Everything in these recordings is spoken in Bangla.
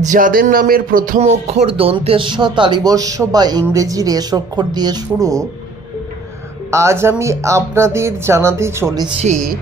যাদের নামের প্রথম অক্ষর দন্তেস্ব তালিবস্য বা ইংরেজির রেশ অক্ষর দিয়ে শুরু, আজ আমি আপনাদের জানাতে চলেছি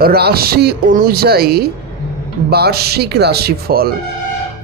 রাশি অনুযায়ী বার্ষিক রাশিফল।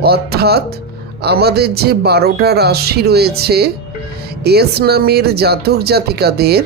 অর্থাৎ আমাদের যে বারোটা রাশি রয়েছে, এস নামের জাতক জাতিকাদের,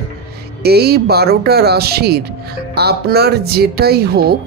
এই বারোটা রাশির আপনার যেটাই হোক,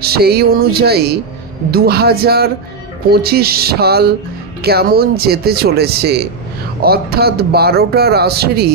সেই অনুযায়ী দু হাজার পঁচিশ সাল কেমন যেতে চলেছে? অর্থাৎ বারোটা রাশিরই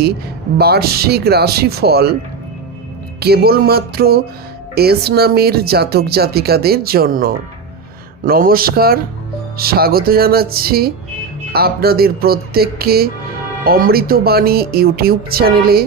বার্ষিক রাশিফল কেবলমাত্র এস নামের জাতক জাতিকাদের জন্য। নমস্কার, স্বাগত জানাচ্ছি আপনাদের প্রত্যেককে অমৃতবাণী ইউটিউব চ্যানেলে।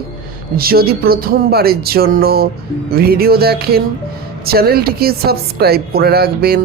যদি প্রথমবারের জন্য ভিডিও দেখেন, চ্যানেলটিকে সাবস্ক্রাইব করে রাখবেন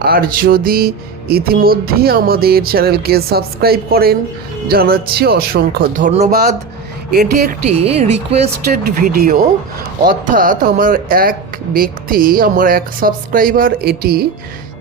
আর যদি ইতিমধ্যেই আমাদের চ্যানেলকে সাবস্ক্রাইব করেন, জানাচ্ছি অসংখ্য ধন্যবাদ। এটি একটি রিকোয়েস্টেড ভিডিও অর্থাৎ আমার এক ব্যক্তি, আমার এক সাবস্ক্রাইবার এটি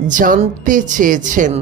জানতে চেয়েছেন।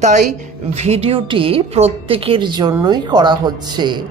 তাই ভিডিওটি প্রত্যেকের জন্যই করা হচ্ছে।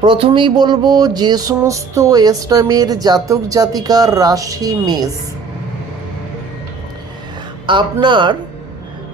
প্রথমেই বলব যে সমস্ত এসনামের জাতক জাতিকার রাশি মেষ। আপনার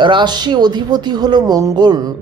রাশি অধিপতি হলো মঙ্গল।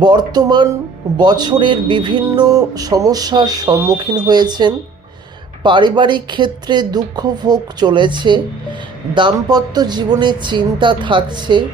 বর্তমান বছরের বিভিন্ন সমস্যার সম্মুখীন হয়েছেন। পারিবারিক ক্ষেত্রে দুঃখ ভোগ চলেছে। দাম্পত্য জীবনে চিন্তা থাকছে।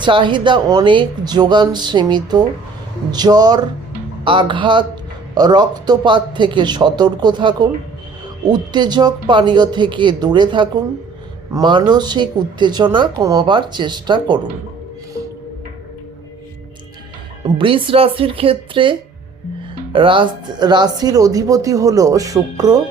চাহিদা অনেক, যোগান সীমিত। জ্বর, আঘাত, রক্তপাত থেকে সতর্ক থাকুন। উত্তেজক পানীয় থেকে দূরে থাকুন। মানসিক উত্তেজনা কমাবার চেষ্টা করুন। বৃষ রাশির ক্ষেত্রে রাশির অধিপতি হল শুক্র।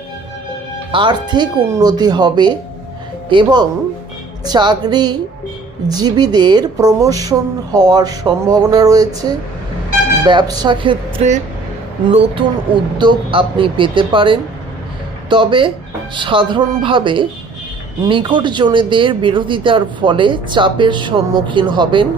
আর্থিক উন্নতি হবে এবং চাকরিজীবীদের প্রমোশন হওয়ার সম্ভাবনা রয়েছে। ব্যবসা ক্ষেত্রে নতুন উদ্যোগ আপনি পেতে পারেন। তবে সাধারণভাবে নিকটজনেদের বিরোধিতার ফলে চাপের সম্মুখীন হবেন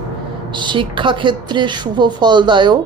শিক্ষাক্ষেত্রে শুভ ফলদায়ক,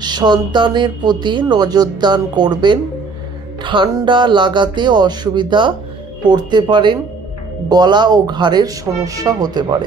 সন্তানের প্রতি নজরদান করবেন, ঠান্ডা লাগাতে অসুবিধা পড়তে পারেন, গলা ও ঘাড়ের সমস্যা হতে পারে।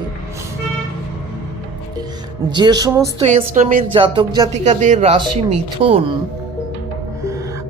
যে সমস্ত ইসলামের জাতক জাতিকাদের রাশি মিথুন,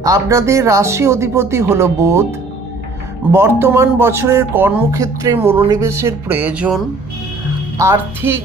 আপনাদের রাশি অধিপতি হলো বুধ। বর্তমান বছরের কর্মক্ষেত্রে মনোনিবেশের প্রয়োজন, আর্থিক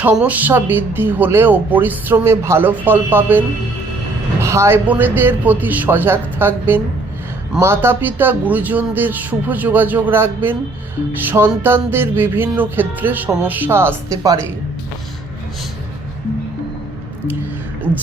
সমস্যা বৃদ্ধি হলেও পরিশ্রমে ভালো ফল পাবেন ভাই বোনেদের প্রতি সজাগ থাকবেন মাতা পিতা গুরুজনদের শুভ যোগাযোগ রাখবেন, সন্তানদের বিভিন্ন ক্ষেত্রে সমস্যা আসতে পারে।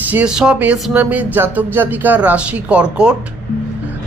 যেসব এস নামে জাতক জাতিকার রাশি কর্কট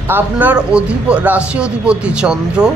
আপনার অধিপ, রাশি অধিপতি চন্দ্র,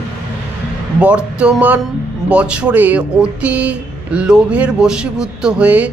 বর্তমান বছরে অতি লোভের বশীভূত হয়ে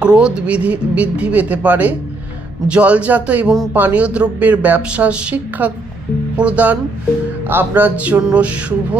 ক্রোধ বিধি, বৃদ্ধি পেতে পারে। জলজাত এবং পানীয় দ্রব্যের ব্যবসা, শিক্ষা প্রদান আপনার জন্য শুভ।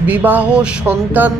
বিবাহ, সন্তান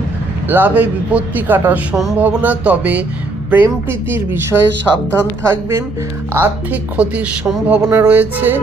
লাভে বিপত্তি কাটার সম্ভাবনা, তবে প্রেম প্রীতির বিষয়ে সাবধান থাকবেন। আর্থিক ক্ষতির সম্ভাবনা রয়েছে।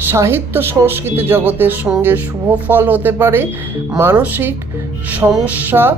সাহিত্য সংস্কৃতি জগতের সঙ্গে শুভ ফল হতে পারে, মানসিক সমস্যা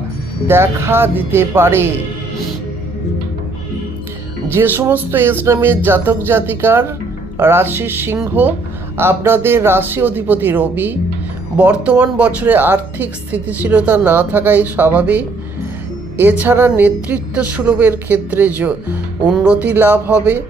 দেখা দিতে পারে। যে সমস্ত ইসলামের জাতক জাতিকার রাশি সিংহ, আপনাদের রাশি অধিপতি রবি, বর্তমান বছরে আর্থিক স্থিতিশীলতা না থাকাই স্বাভাবিক। এছাড়া নেতৃত্ব সুলভের ক্ষেত্রে উন্নতি লাভ হবে।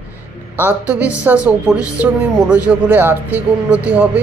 আত্মবিশ্বাস ও পরিশ্রমী মনোযোগ হলে আর্থিক উন্নতি হবে।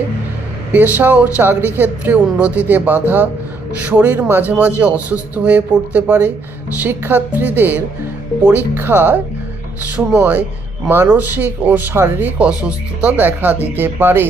পেশা ও চাকরি ক্ষেত্রে উন্নতিতে বাধা। শরীর মাঝে মাঝে অসুস্থ হয়ে পড়তে পারে। শিক্ষার্থীদের পরীক্ষার সময় মানসিক ও শারীরিক অসুস্থতা দেখা দিতে পারে।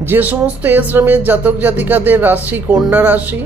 যে সমস্ত এস নামের জাতক জাতিকাদের রাশি কন্যা রাশি,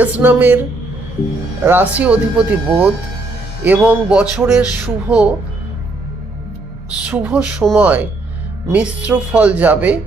এস নামের রাশি অধিপতি বোধ এবং বছরের শুভ শুভ সময় মিশ্র ফল যাবে।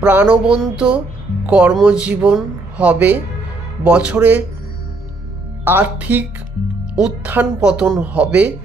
প্রাণবন্ত কর্মজীবন হবে। বছরে আর্থিক উত্থান পতন হবে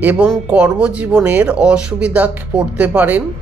এবং কর্মজীবনের অসুবিধা পড়তে পারেন।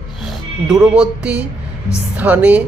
দূরবর্তী স্থানে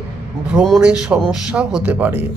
ভ্রমণের সমস্যা হতে পারে।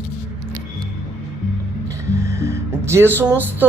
যে সমস্ত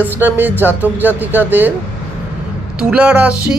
এস নামের জাতক জাতিকাদের তুলা রাশি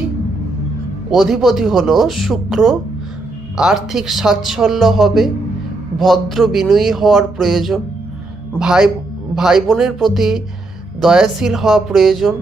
অধিপতি হলো শুক্র, আর্থিক সাচ্ছল্য হবে, ভদ্র বিনয়ী হওয়ার প্রয়োজন, ভাই ভাই বোনের প্রতি দয়াশীল হওয়া প্রয়োজন,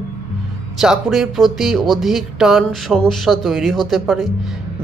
চাকুরির প্রতি অধিক টান সমস্যা তৈরি হতে পারে,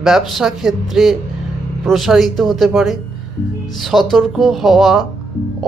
ব্যবসা ক্ষেত্রে প্রসারিত হতে পারে, সতর্ক হওয়া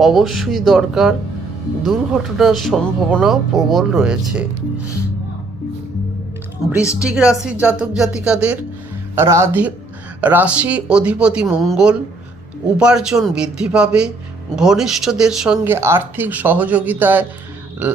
অবশ্যই দরকার। দুর্ঘটনার সম্ভাবনাও প্রবল রয়েছে। বৃষ্টিক রাশির জাতক জাতিকাদের রাধি, রাশি অধিপতি মঙ্গল, উপার্জন বৃদ্ধি পাবে, ঘনিষ্ঠদের সঙ্গে আর্থিক সহযোগিতায়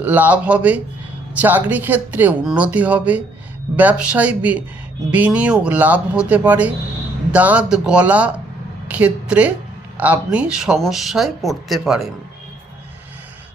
লাভ হবে, চাকরি ক্ষেত্রে উন্নতি হবে, ব্যবসায় বিনিয়োগ লাভ হতে পারে, দাঁত গলা ক্ষেত্রে আপনি সমস্যায় পড়তে পারেন।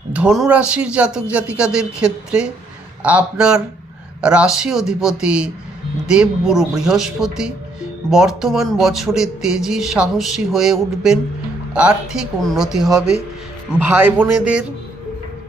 ধনু রাশির জাতক জাতিকাদের ক্ষেত্রে আপনার রাশি অধিপতি দেবগুরু বৃহস্পতি বর্তমান বছরে তেজি সাহসী হয়ে উঠবেন, আর্থিক উন্নতি হবে। ভাই বোনেদের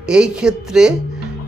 এই ক্ষেত্রে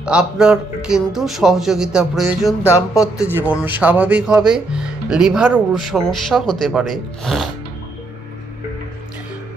আপনার কিন্তু সহযোগিতা প্রয়োজন, দাম্পত্য জীবন স্বাভাবিক হবে, লিভার সমস্যা হতে পারে।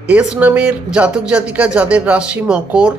এস নামের জাতক জাতিকা যাদের রাশি মকর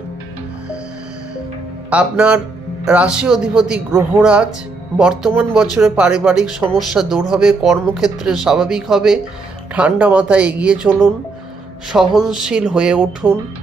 আপনার রাশি অধিপতি গ্রহরাজ বর্তমান বছরে পারিবারিক সমস্যা দূর হবে, কর্মক্ষেত্রে স্বাভাবিক হবে, ঠান্ডা মাথায় এগিয়ে চলুন, সহনশীল হয়ে উঠুন,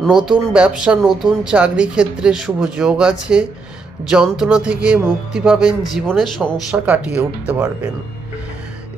নতুন ব্যবসা, নতুন চাকরি ক্ষেত্রে শুভ যোগ আছে, যন্ত্রণা থেকে মুক্তি পাবেন, জীবনে সমস্যা কাটিয়ে উঠতে পারবেন।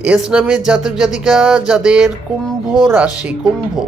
এস নামের জাতক জাতিকা যাদের কুম্ভ রাশি, কুম্ভ।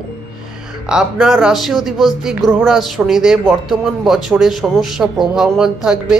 আপনার রাশি অধিপতি গ্রহরাজ শনিদেব। বর্তমান বছরে সমস্যা প্রবাহমান থাকবে।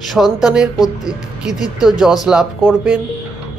সন্তানের কৃতিত্ব যশ লাভ করবেন।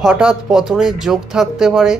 হঠাৎ পতনের যোগ থাকতে পারে।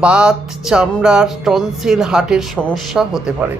বাত চামড়ার টনসিল, হার্টের সমস্যা হতে পারে।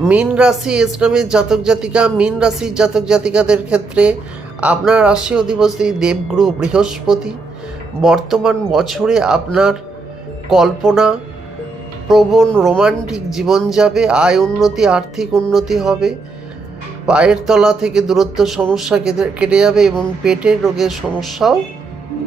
মীন রাশি ইসলামের জাতক জাতিকা, মীন রাশির জাতক জাতিকাদের ক্ষেত্রে আপনার রাশি অধিপতি দেবগুরু বৃহস্পতি। বর্তমান বছরে আপনার কল্পনা প্রবণ রোমান্টিক জীবন যাবে, আয় উন্নতি, আর্থিক উন্নতি হবে। পায়ের তলা থেকে দূরত্ব সমস্যা কেটে যাবে এবং পেটের রোগের সমস্যাও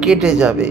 কেটে যাবে।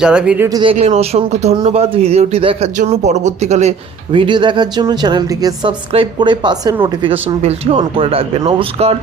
যারা ভিডিওটি দেখলেন, অসংখ্য ধন্যবাদ। ভিডিওটি দেখার জন্য, পরবর্তীকালে ভিডিও দেখার জন্য চ্যানেলটিকে সাবস্ক্রাইব করে পাশের নোটিফিকেশন বেলটি অন করে রাখবেন। নমস্কার,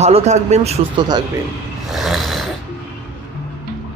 ভালো থাকবেন, সুস্থ থাকবেন।